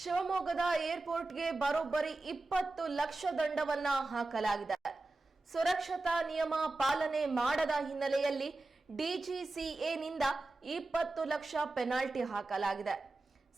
ಶಿವಮೊಗ್ಗದ ಏರ್ಪೋರ್ಟ್ಗೆ ಬರೋಬ್ಬರಿ ಇಪ್ಪತ್ತು ಲಕ್ಷ ದಂಡವನ್ನ ಹಾಕಲಾಗಿದೆ. ಸುರಕ್ಷತಾ ನಿಯಮ ಪಾಲನೆ ಮಾಡದ ಹಿನ್ನೆಲೆಯಲ್ಲಿ ಡಿಜಿಸಿಎನಿಂದ ಇಪ್ಪತ್ತು ಲಕ್ಷ ಪೆನಾಲ್ಟಿ ಹಾಕಲಾಗಿದೆ.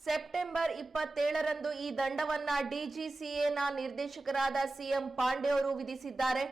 ಸೆಪ್ಟೆಂಬರ್ ಇಪ್ಪತ್ತೇಳರಂದು ಈ ದಂಡವನ್ನ ಡಿಜಿಸಿಎನ ನಿರ್ದೇಶಕರಾದ ಸಿಎಂ ಪಾಂಡೆ ಅವರು ವಿಧಿಸಿದ್ದಾರೆ.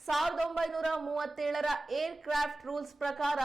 ಸಾವಿರದ ಒಂಬೈನೂರ ಮೂವತ್ತೇಳರ ಏರ್ ಕ್ರಾಫ್ಟ್ ರೂಲ್ಸ್ ಪ್ರಕಾರ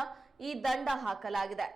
ಈ ದಂಡ ಹಾಕಲಾಗಿದೆ.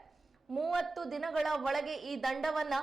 ಮೂವತ್ತು ದಿನಗಳ ಒಳಗೆ ಈ ದಂಡವನ್ನ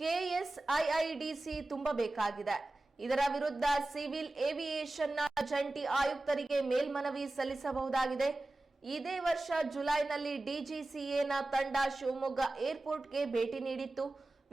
ಕೆಎಸ್ಐಐಡಿಸಿ ತುಂಬಬೇಕಾಗಿದೆ ಇದರ ವಿರುದ್ಧ ಸಿವಿಲ್ ಏವಿಯೇಷನ್ನ ಜಂಟಿ ಆಯುಕ್ತರಿಗೆ ಮೇಲ್ಮನವಿ ಸಲ್ಲಿಸಬಹುದಾಗಿದೆ. ಇದೇ ವರ್ಷ ಜುಲೈನಲ್ಲಿ ಡಿಜಿಸಿಎನ ತಂಡ ಶಿವಮೊಗ್ಗ ಏರ್ಪೋರ್ಟ್ಗೆ ಭೇಟಿ ನೀಡಿತ್ತು.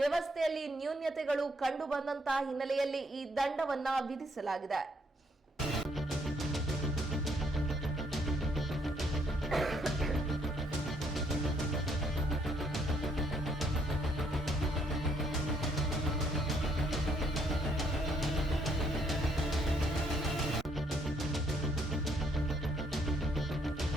ವ್ಯವಸ್ಥೆಯಲ್ಲಿ ನ್ಯೂನ್ಯತೆಗಳು ಕಂಡು ಬಂದಂತಹ ಹಿನ್ನೆಲೆಯಲ್ಲಿ ಈ ದಂಡವನ್ನ ವಿಧಿಸಲಾಗಿದೆ.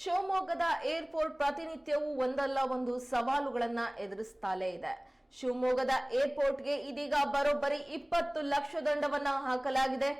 ಶಿವಮೊಗ್ಗದ ಏರ್ಪೋರ್ಟ್ ಪ್ರತಿನಿತ್ಯವೂ ಒಂದಲ್ಲ ಒಂದು ಸವಾಲುಗಳನ್ನ ಎದುರಿಸ್ತಾಲೇ ಇದೆ. ಶಿವಮೊಗ್ಗದ ಏರ್ಪೋರ್ಟ್ಗೆ ಇದೀಗ ಬರೋಬ್ಬರಿ ಇಪ್ಪತ್ತು ಲಕ್ಷ ದಂಡವನ್ನ ಹಾಕಲಾಗಿದೆ.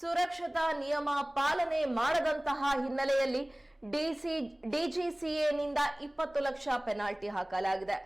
ಸುರಕ್ಷತಾ ನಿಯಮ ಪಾಲನೆ ಮಾಡದಂತಹ ಹಿನ್ನೆಲೆಯಲ್ಲಿ ಡಿಸಿ, ಡಿಜಿಸಿಎನಿಂದ ಇಪ್ಪತ್ತು ಲಕ್ಷ ಪೆನಾಲ್ಟಿ ಹಾಕಲಾಗಿದೆ.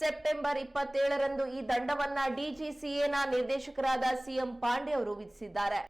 ಸೆಪ್ಟೆಂಬರ್ ಇಪ್ಪತ್ತೇಳರಂದು ಈ ದಂಡವನ್ನ ಡಿಜಿಸಿಎನ ನಿರ್ದೇಶಕರಾದ ಸಿಎಂ ಪಾಂಡೆ ಅವರು ವಿಧಿಸಿದ್ದಾರೆ.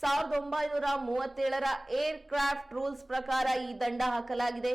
ಸಾವಿರದ ಒಂಬೈನೂರ ಮೂವತ್ತೇಳರ ಏರ್ ಕ್ರಾಫ್ಟ್ ರೂಲ್ಸ್ ಪ್ರಕಾರ ಈ ದಂಡ ಹಾಕಲಾಗಿದೆ.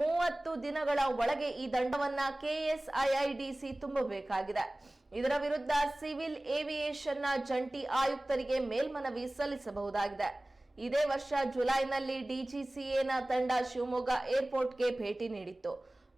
ಮೂವತ್ತು ದಿನಗಳ ಒಳಗೆ ಈ ದಂಡವನ್ನ ಕೆಎಸ್ಐಐಡಿಸಿ ತುಂಬಬೇಕಾಗಿದೆ. ಇದರ ವಿರುದ್ಧ ಸಿವಿಲ್ ಏವಿಯೇಷನ್ನ ಜಂಟಿ ಆಯುಕ್ತರಿಗೆ ಮೇಲ್ಮನವಿ ಸಲ್ಲಿಸಬಹುದಾಗಿದೆ. ಇದೇ ವರ್ಷ ಜುಲೈನಲ್ಲಿ ಡಿಜಿಸಿಎನ ತಂಡ ಶಿವಮೊಗ್ಗ ಏರ್ಪೋರ್ಟ್ಗೆ ಭೇಟಿ ನೀಡಿತ್ತು.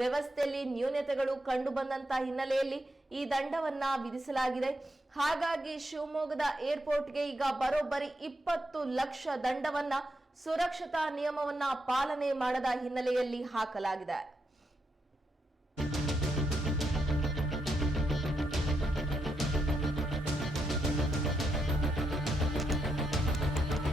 ವ್ಯವಸ್ಥೆಯಲ್ಲಿ ನ್ಯೂನತೆಗಳು ಕಂಡುಬಂದಂತಹ ಹಿನ್ನೆಲೆಯಲ್ಲಿ ಈ ದಂಡವನ್ನ ವಿಧಿಸಲಾಗಿದೆ. ಹಾಗಾಗಿ ಶಿವಮೊಗ್ಗದ ಏರ್ಪೋರ್ಟ್ಗೆ ಈಗ ಬರೋಬ್ಬರಿ ಇಪ್ಪತ್ತು ಲಕ್ಷ ದಂಡವನ್ನ ಸುರಕ್ಷತಾ ನಿಯಮವನ್ನ ಪಾಲನೆ ಮಾಡದ ಹಿನ್ನೆಲೆಯಲ್ಲಿ ಹಾಕಲಾಗಿದೆ.